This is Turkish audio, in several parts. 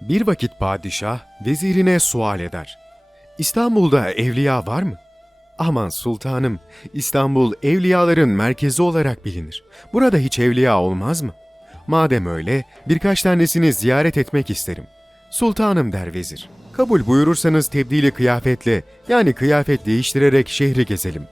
Bir vakit padişah vezirine sual eder. İstanbul'da evliya var mı? Aman sultanım, İstanbul evliyaların merkezi olarak bilinir. Burada hiç evliya olmaz mı? Madem öyle, birkaç tanesini ziyaret etmek isterim. Sultanım der vezir. Kabul buyurursanız tebdili kıyafetle, yani kıyafet değiştirerek şehri gezelim.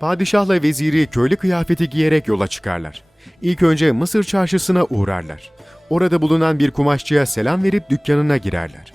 Padişahla veziri köylü kıyafeti giyerek yola çıkarlar. İlk önce Mısır çarşısına uğrarlar. Orada bulunan bir kumaşçıya selam verip dükkanına girerler.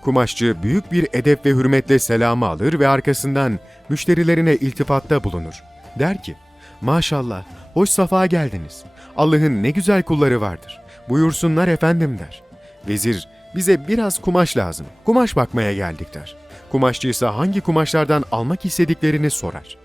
Kumaşçı büyük bir edep ve hürmetle selamı alır ve arkasından müşterilerine iltifatta bulunur. Der ki, maşallah, hoş safa geldiniz. Allah'ın ne güzel kulları vardır. Buyursunlar efendim der. Vezir, bize biraz kumaş lazım. Kumaş bakmaya geldik der. Kumaşçı ise hangi kumaşlardan almak istediklerini sorar.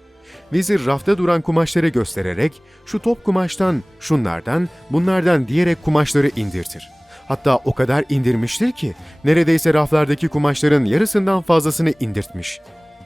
Vezir rafta duran kumaşları göstererek şu top kumaştan, şunlardan, bunlardan diyerek kumaşları indirtir. Hatta o kadar indirmiştir ki neredeyse raflardaki kumaşların yarısından fazlasını indirtmiş.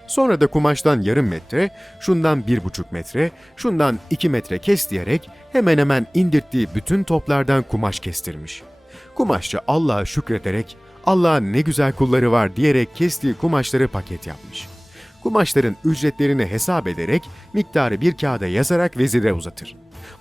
Sonra da kumaştan yarım metre, şundan bir buçuk metre, şundan iki metre kes diyerek hemen hemen indirttiği bütün toplardan kumaş kestirmiş. Kumaşçı Allah'a şükrederek Allah'ın ne güzel kulları var diyerek kestiği kumaşları paket yapmış. Kumaşların ücretlerini hesap ederek miktarı bir kağıda yazarak vezire uzatır.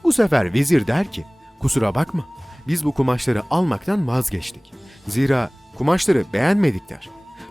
Bu sefer vezir der ki, kusura bakma, biz bu kumaşları almaktan vazgeçtik. Zira kumaşları beğenmedik der.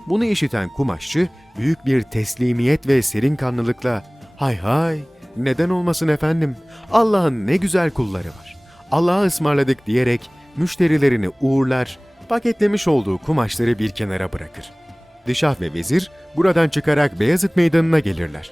Bunu işiten kumaşçı büyük bir teslimiyet ve serin kanlılıkla hay hay neden olmasın efendim Allah'ın ne güzel kulları var. Allah'a ısmarladık diyerek müşterilerini uğurlar, paketlemiş olduğu kumaşları bir kenara bırakır. Dişah ve vezir buradan çıkarak Beyazıt Meydanı'na gelirler.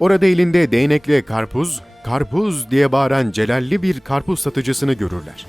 Orada elinde değnekle karpuz, karpuz diye bağıran celalli bir karpuz satıcısını görürler.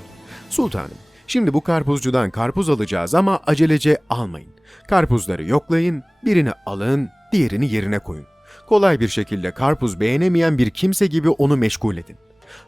Sultanım, şimdi bu karpuzcudan karpuz alacağız ama acelece almayın. Karpuzları yoklayın, birini alın, diğerini yerine koyun. Kolay bir şekilde karpuz beğenemeyen bir kimse gibi onu meşgul edin.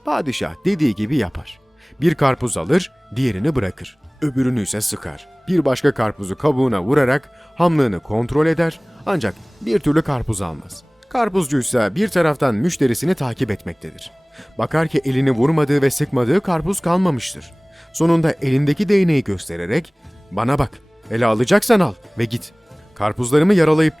Padişah dediği gibi yapar. Bir karpuz alır, diğerini bırakır. Öbürünü ise sıkar. Bir başka karpuzu kabuğuna vurarak hamlığını kontrol eder ancak bir türlü karpuz almaz. Karpuzcu ise bir taraftan müşterisini takip etmektedir. Bakar ki elini vurmadığı ve sıkmadığı karpuz kalmamıştır. Sonunda elindeki değneği göstererek ''Bana bak, ele alacaksan al ve git. Karpuzlarımı yaralayıp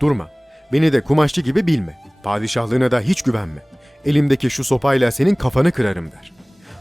durma. Beni de kumaşçı gibi bilme. Padişahlığına da hiç güvenme. Elimdeki şu sopayla senin kafanı kırarım.'' der.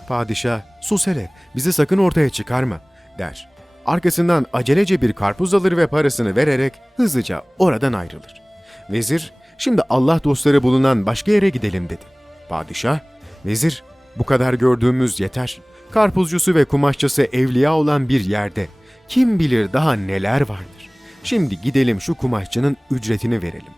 Padişah, sus hele, bizi sakın ortaya çıkarma, der. Arkasından acelece bir karpuz alır ve parasını vererek hızlıca oradan ayrılır. Vezir, şimdi Allah dostları bulunan başka yere gidelim dedi. Padişah, vezir, bu kadar gördüğümüz yeter. Karpuzcusu ve kumaşçısı evliya olan bir yerde kim bilir daha neler vardır. Şimdi gidelim şu kumaşçının ücretini verelim.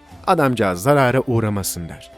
Adamcağız zarara uğramasın der.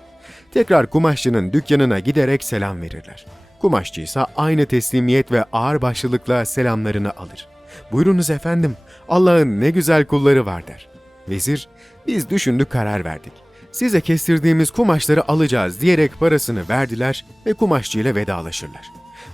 Tekrar kumaşçının dükkanına giderek selam verirler. Kumaşçı ise aynı teslimiyet ve ağırbaşlılıkla selamlarını alır. Buyurunuz efendim, Allah'ın ne güzel kulları var der. Vezir, biz düşündük karar verdik. Size kestirdiğimiz kumaşları alacağız diyerek parasını verdiler ve kumaşçıyla vedalaşırlar.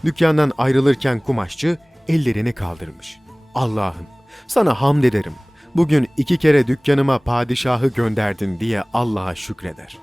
Dükkandan ayrılırken kumaşçı ellerini kaldırmış. Allah'ım sana hamd ederim. Bugün iki kere dükkanıma padişahı gönderdin diye Allah'a şükreder.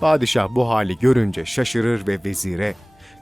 Padişah bu hali görünce şaşırır ve vezire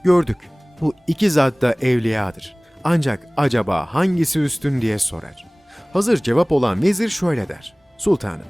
gördük bu iki zat da evliyadır. Ancak acaba hangisi üstün diye sorar. Hazır cevap olan vezir şöyle der. Sultanım,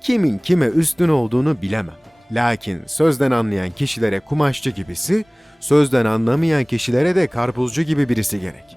kimin kime üstün olduğunu bilemem. Lakin sözden anlayan kişilere kumaşçı gibisi, sözden anlamayan kişilere de karpuzcu gibi birisi gerek.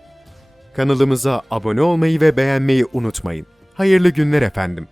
Kanalımıza abone olmayı ve beğenmeyi unutmayın. Hayırlı günler efendim.